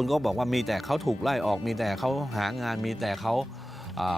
คนก็บอกว่ามีแต่เขาถูกไล่ออก มีแต่เขาหางานมีแต่เขา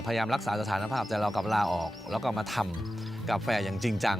พยายามรักษาสถานภาพแต่เรากลับลาออก แล้วก็มาทำกาแฟอย่างจริงจัง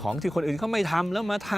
ของที่คนอื่นเขาไม่ทำแล้วมาท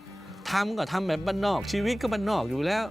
ำทำก็ทำแบบบ้านนอก ชีวิตก็บ้านนอกอยู่แล้ว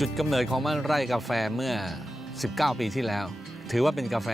จุดกำเนิดของบ้านไร่กาแฟเมื่อ 19 ปีที่แล้ว ถือว่าเป็นกาแฟ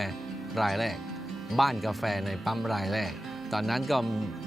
รายแรก บ้านกาแฟในปั๊มรายแรก ตอนนั้นก็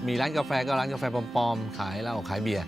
มีร้านกาแฟก็ร้านกาแฟปลอมๆขายเหล้าขายเบียร์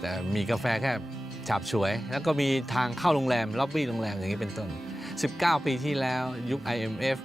แต่มีกาแฟแค่ฉาบฉวย แล้วก็มีทางเข้าโรงแรมล็อบบี้โรงแรมอย่างนี้เป็นต้น 19 ปีที่แล้วยุค IMF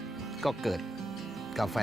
ก็เกิดกาแฟ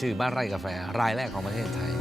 ชื่อบ้านไร่กาแฟรายแรกของประเทศไทย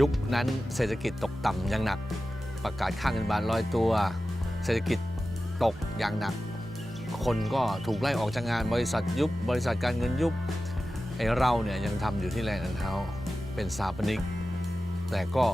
ยุคนั้นเศรษฐกิจตกต่ำอย่างหนัก ประกาศค่าเงินบาทลอยตัว เศรษฐกิจตกอย่างหนัก คนก็ถูกไล่ออกจากงานบริษัทยุบบริษัทการเงินยุบไอเราเนี่ยยังทำอยู่ที่แรงงานเท้าเป็นสถาปนิก แต่ก็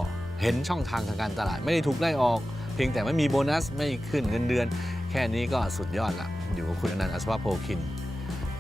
เห็นช่องทางทางการตลาด ไม่ได้ถูกไล่ออก เพียงแต่ไม่มีโบนัสไม่ขึ้นเงินเดือน แค่นี้ก็สุดยอดละอยู่กับคุณอนันต์อัศวะโพคิน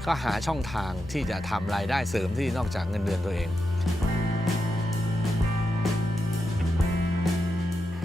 ก็หาช่องทางที่จะทำรายได้เสริมที่นอกจากเงินเดือนตัวเอง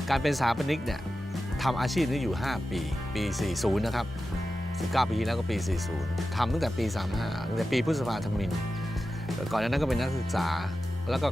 การเป็นสถาปนิกเนี่ยทำอาชีพนี้อยู่ 5 ปี ปี 40 นะครับ 19 ปีที่แล้วก็ปี 40ทำตั้งแต่ปี 35 ตั้งแต่ปีพฤษภาธมิน ก่อนนานั้นก็เป็นนักศึกษา แล้วก็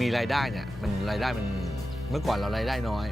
มีรายได้เนี่ย มันรายได้มัน เมื่อก่อนเรารายได้น้อย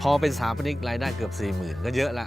พอเป็นสถาปนิกรายได้เกือบ 40,000 ก็เยอะละ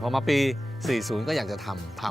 พอมาปี 40 ก็อยากจะทำท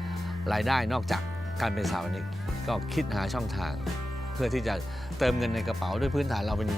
ำรายได้นอกจากการเป็นสถาปนิก ก็คิดหาช่องทาง เพื่อที่จะเติมเงินในกระเป๋าด้วยพื้นฐานเราเป็น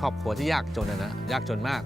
ครอบครัวที่ยากจนนะนะยากจนมาก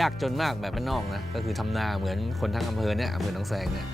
ยากจนมากแบบบ้านนอกนะก็คือทำนาเหมือนคนทั้งอำเภอเนี่ยอำเภอหนองแสงเนี่ย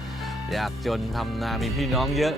ยากจนทำนามีพี่น้องเยอะ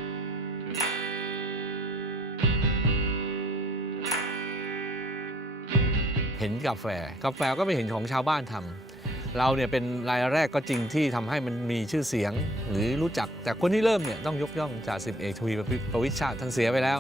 เห็นกาแฟ กาแฟก็ไปเห็นของชาวบ้านทำเราเนี่ยเป็นรายแรกก็จริงที่ทำให้มันมีชื่อเสียงหรือรู้จัก แต่คนที่เริ่มเนี่ยต้องยกย่องจ่าสิบเอกทวีประวิชาท่านเสียไปแล้ว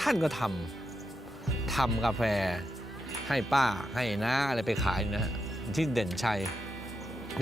ท่านก็ทำทำกาแฟ ให้ป้าให้น้าอะไรไปขายนะที่เด่นชัย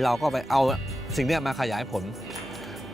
เราก็ไปเอาสิ่งนี้มาขยายผล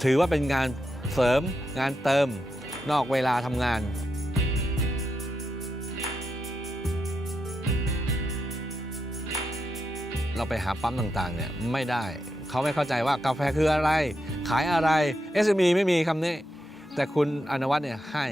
ถือว่าเป็นงานเสริมงานเติมนอกเวลาทำงานเราไปหาปั๊มต่างๆเนี่ยไม่ได้ เขาไม่เข้าใจว่ากาแฟคืออะไร ขายอะไร SME ไม่มีคำนี้ แต่คุณอนวัฒน์เนี่ยให้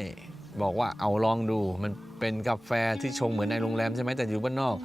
บอกว่าเอาลองดูมัน เป็นกาแฟที่ชงเหมือนในโรงแรมใช่ไหมแต่อยู่บ้านนอก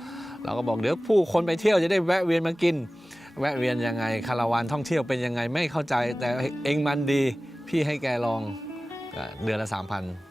เราก็บอกเดี๋ยวผู้คนไปเที่ยวจะได้แวะเวียนมากิน แวะเวียนยังไงคาราวานท่องเที่ยวเป็นยังไงไม่เข้าใจ แต่เองมันดีพี่ให้แกลองเดือนละ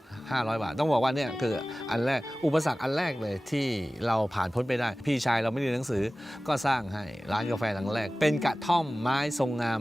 3,500 บาท ต้องบอกว่าเนี่ยคืออันแรกอุปสรรคอันแรกเลยที่เราผ่านพ้นไปได้ พี่ชายเราไม่ด้เรียนหนังสือก็สร้างให้ร้านกาแฟหลังแรก เป็นกระท่อมไม้ทรงงาม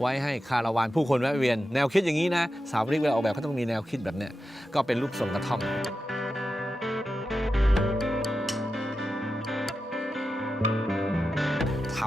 ไว้ให้คาราวานผู้คนแวะเวียน แนวคิดอย่างนี้นะ สาวริกเวลาออกแบบเขาต้องมีแนวคิดแบบเนี้ยก็เป็นรูปทรงกระท่อม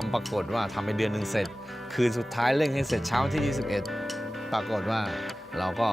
ทำปรากฏว่าทำไปเดือนหนึ่งเสร็จ คืนสุดท้ายเร่งให้เสร็จเช้าที่ 21 ปรากฏว่าเราก็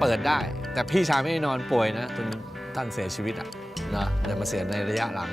เปิดได้ แต่พี่ชายไม่ได้นอนป่วยนะจนท่านเสียชีวิตอะนะแต่มาเสียในระยะหลัง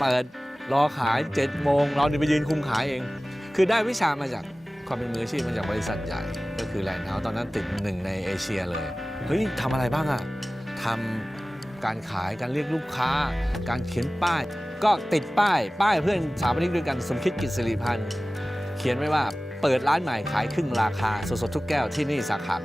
เปิดรอขาย7โมงเราเนี่ยไปยืนคุมขายเอง คือได้วิชามาจากความเป็นมืออาชีพมาจากบริษัทใหญ่ ก็คือแลนด์เฮาส์ตอนนั้นติดหนึ่งในเอเชียเลย เฮ้ยทำอะไรบ้างอะทำการขายการเรียกลูกค้า การเขียนป้าย ก็ติดป้ายป้ายเพื่อนสาปนิกด้วยกันสมคิดกิจสิริพันธ์เขียนไว้ว่าเปิดร้านใหม่ขายครึ่งราคาสดๆทุกแก้วที่นี่สาขา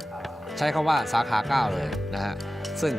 9 ใช้คำว่าสาขา 9 เลยนะฮะ ซึ่ง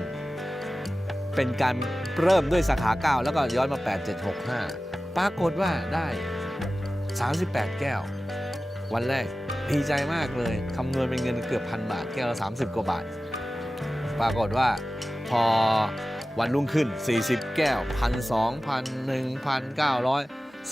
เป็นการเริ่มด้วยสาขา 9 แล้วก็ย้อนมา 8 7 6 5 ปรากฏว่าได้ 38 แก้ว วันแรกดีใจมากเลยคำนวณเป็นเงินเกือบพันบาท แก้วละ 30 กว่าบาท ปรากฏว่าพอ วันรุ่งขึ้น 40 แก้วพันสองพันหนึ่งพันเก้าร้อย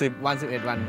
สิบวัน 11 วัน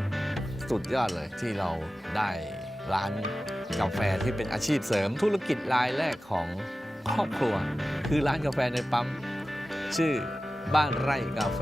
สุดยอดเลยที่เราได้ร้านกาแฟที่เป็นอาชีพเสริมธุรกิจรายแรกของครอบครัว คือร้านกาแฟในปั๊ม ชื่อบ้านไร่กาแฟ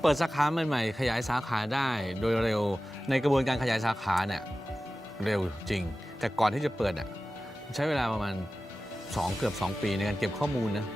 เปิดสาขาใหม่ๆ ขยายสาขาได้โดยเร็วในกระบวนการขยายสาขาเนี่ย เร็วจริง แต่ก่อนที่จะเปิดอะใช้เวลาประมาณ 2 เกือบ 2 ปีในการเก็บข้อมูลนะ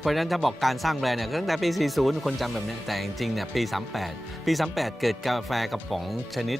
เพราะฉะนั้นถ้าบอกการสร้างแบรนด์เนี่ยตั้งแต่ปี 40 คนจำแบบนี้แต่จริงๆเนี่ยปี 38 ปี 38 เกิดกาแฟกระป๋องชนิด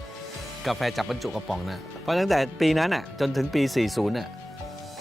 กาแฟจับบรรจุกระป๋องนะเพราะตั้งแต่ปีนั้นอะจนถึงปี 40น่ะ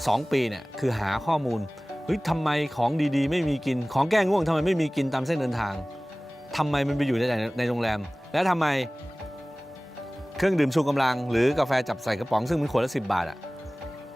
สองปีเนี่ยคือหาข้อมูลเฮ้ยทำไมของดีๆ ไม่มีกินของแก้ง่วงทำไมไม่มีกินตามเส้นเดินทางทำไมมันไปอยู่ในในโรงแรม แล้วทำไม เครื่องดื่มชูกำลัง หรือกาแฟจับใส่กระป๋องซึ่งมันขวดละสิบาทอะ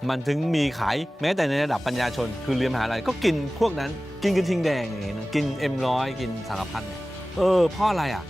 มันถึงมีขายแม้แต่ในระดับปัญญาชน คือเรียนมหาลัยก็กินพวกนั้น กินกระทิงแดงอย่างงี้นะกินเอ็มร้อยกินสารพัดเนี่ยเออเพราะอะไรอะ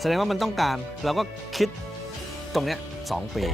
แสดงว่ามันต้องการเราก็คิดตรงเนี้ยสองปี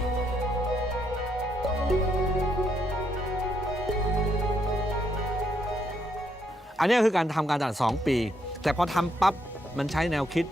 อันนี้คือการทำการตลาดสองปี แต่พอทำปั๊บมันใช้แนวคิด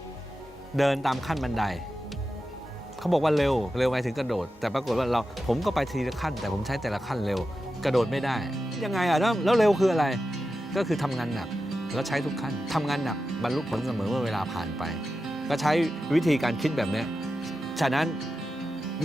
เดินตามขั้นบันได เขาบอกว่าเร็วเร็วหมายถึงกระโดด แต่ปรากฏว่าเราผมก็ไปทีละขั้น แต่ผมใช้แต่ละขั้นเร็ว กระโดดไม่ได้ ยังไงอะแล้วแล้วเร็วคืออะไร ก็คือทำงานหนักแล้วใช้ทุกขั้นทำงานหนักบรรลุผลเสมอเมื่อเวลาผ่านไป ก็ใช้วิธีการคิดแบบนี้ฉะนั้น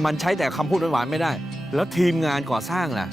มันใช้แต่คำพูดหวานๆไม่ได้ แล้วทีมงานก่อสร้างล่ะ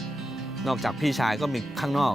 นอกจากพี่ชายก็มีข้างนอก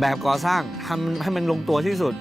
แบบก่อสร้างทำให้มันลงตัวที่สุด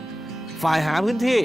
ฝ่ายหาพื้นที่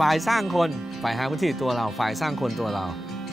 ฝ่ายสร้างคน ฝ่ายหาพื้นที่ตัวเรา ฝ่ายสร้างคนตัวเรา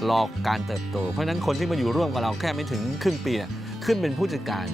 รอการเติบโต เพราะฉะนั้นคนที่มาอยู่ร่วมกับเราแค่ไม่ถึงครึ่งปีเนี่ยขึ้นเป็นผู้จัดการ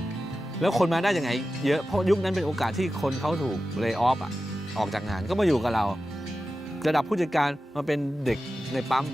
แล้วคนมาได้ยังไงเยอะเพราะยุคนั้นเป็นโอกาสที่คนเขาถูกเล y o ออฟอะออกจากงานก็มาอยู่กับเรา ระดับผู้จัดการมาเป็นเด็กในปั๊ม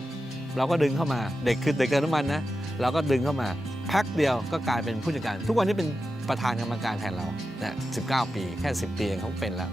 เราก็ดึงเข้ามาเด็กคือเด็กเติมน้ำมันนะเราก็ดึงเข้ามาพักเดียวก็กลายเป็นผู้จัดการ ทุกวันนี้เป็นประธานกรรมการแทนเรานะ19 ปีแค่ 10 ปีเองเขาเป็นแล้ว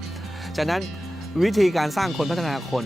ฉะนั้นวิธีการสร้างคนพัฒนาคน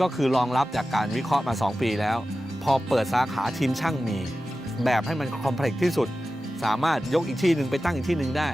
ก็คือรองรับจากการวิเคราะห์มา 2 ปีแล้ว พอเปิดสาขาทีมช่างมี แบบให้มันคอมเพล็กซ์ที่สุด สามารถยกอีกที่หนึ่งไปตั้งอีกที่หนึ่งได้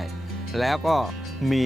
แล้วก็มี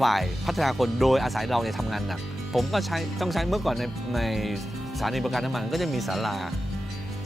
ฝ่ายพัฒนาคนโดยอาศัยเราในยทำงานหนัก ผมก็ใช้ต้องใช้เมื่อก่อนในในสถานีบริการน้ำมันก็จะมีศาลา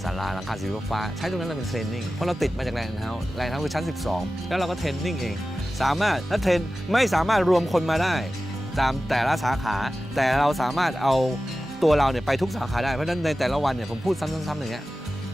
ศาลาหลังคาสีฟ้าใช้ตรงนั้นเราเป็นเทรนนิ่งเพราะเราติดมาจากแรงเท้าแรงเท้าคือชั้น 12 แล้วเราก็เทรนนิ่งเอง สามารถและเทรนไม่สามารถรวมคนมาได้ ตามแต่ละสาขาแต่เราสามารถเอา ตัวเราเนี่ยไปทุกสาขาได้ เพราะฉะนั้นในแต่ละวันเนี่ยผมพูดซ้ำๆๆอย่างเงี้ย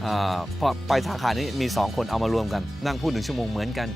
เอ่อพอไปสาขานี้มี 2 คนเอามารวมกัน นั่งพูดหนึ่งชั่วโมงเหมือนกัน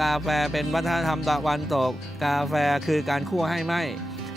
กาแฟเป็นวัฒนธรรมตะวันตก กาแฟคือการคั่วให้ไหม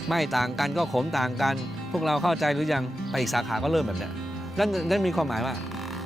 ไม่ต่างกันก็ขมต่างกัน พวกเราเข้าใจหรือยังไปอีกสาขาก็เริ่มแบบเนี้ยนั่นนั่นมีความหมายว่า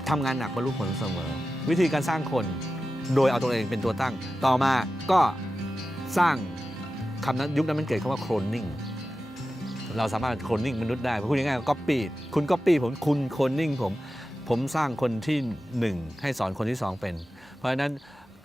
ทำงานหนักบรรลุผลเสมอ วิธีการสร้างคนโดยเอาตัวเองเป็นตัวตั้ง ต่อมาก็สร้างคำนั้นยุคนั้นมันเกิดคำว่าโคลนนิ่ง เราสามารถโคลนนิ่งมนุษย์ได้พูดง่ายๆก็ปี้คุณก็ปี้ผมคุณโคลนนิ่งผม ผมสร้างคนที่หนึ่งให้สอนคนที่สองเป็น เพราะฉะนั้น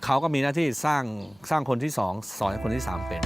เขาก็มีหน้าที่สร้างสร้างคนที่สองสอนคนที่สามเป็น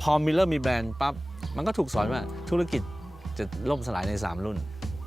พอมิลเลอร์มีแบรนด์ปั๊บมันก็ถูกสอนว่าธุรกิจจะล่มสลายใน 3 รุ่น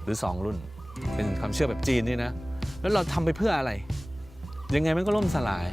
หรือ 2 รุ่น เป็นความเชื่อแบบจีนนี่นะ แล้วเราทำไปเพื่ออะไร ยังไงมันก็ล่มสลาย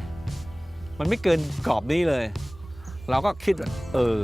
มันไม่เกินกรอบนี้เลย เราก็คิดว่าเออ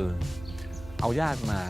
เอาญาติมา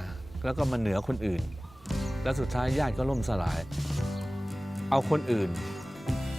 แล้วก็มาเหนือคนอื่น แล้วสุดท้ายญาติก็ล่มสลาย เอาคนอื่น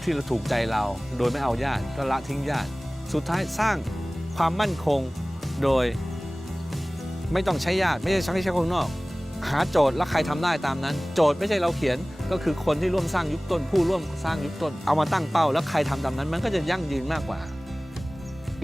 ที่เราถูกใจเราโดยไม่เอาญาติก็ละทิ้งญาติ สุดท้ายสร้างความมั่นคงโดยไม่ต้องใช้ญาติไม่ใช่ใช้คนนอก หาโจทย์แล้วใครทำได้ตามนั้น โจทย์ไม่ใช่เราเขียนก็คือคนที่ร่วมสร้างยุคต้น ผู้ร่วมสร้างยุคต้น เอามาตั้งเป้า แล้วใครทำตามนั้น มันก็จะยั่งยืนมากกว่า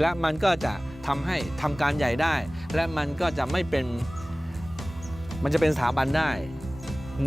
และมันก็จะทำให้ทำการใหญ่ได้ และมันก็จะไม่เป็น มันจะเป็นสถาบันได้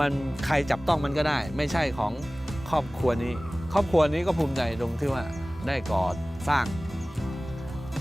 มันใครจับต้องมันก็ได้ ไม่ใช่ของครอบครัวนี้ ครอบครัวนี้ก็ภูมิใจตรงที่ว่าได้ก่อสร้าง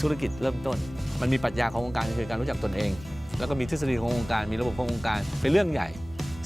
ธุรกิจเริ่มต้น มันมีปรัชญาขององค์การคือการรู้จักตนเอง แล้วก็มีทฤษฎีขององค์การ มีระบบขององค์การเป็นเรื่องใหญ่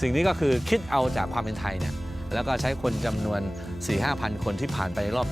สิ่งนี้ก็คือคิดเอาจากความเป็นไทยเนี่ยแล้วก็ใช้คนจำนวน 4 5พันคนที่ผ่านไปรอบ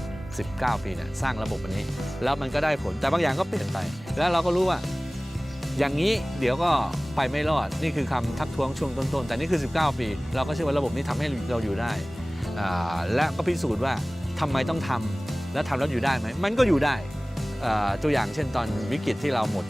19 ปีเนี่ยสร้างระบบอันนี้ แล้วมันก็ได้ผลแต่บางอย่างก็เปลี่ยนไป แล้วเราก็รู้ว่า อย่างนี้เดี๋ยวก็ไปไม่รอดนี่คือคำทักท้วงช่วงต้นๆ แต่นี่คือ 19 ปี เราก็เชื่อว่าระบบนี้ทำให้เราอยู่ได้ และก็พิสูจน์ว่าทำไมต้องทำและทำแล้วอยู่ได้ไหมมันก็อยู่ได้ตัวอย่างเช่นตอนวิกฤตที่เราหมด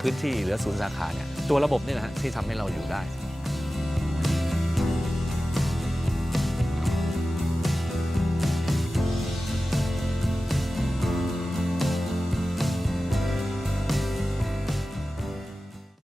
พื้นที่เหลือศูนย์สาขาเนี่ย ตัวระบบนี่นะฮะที่ทำให้เราอยู่ได้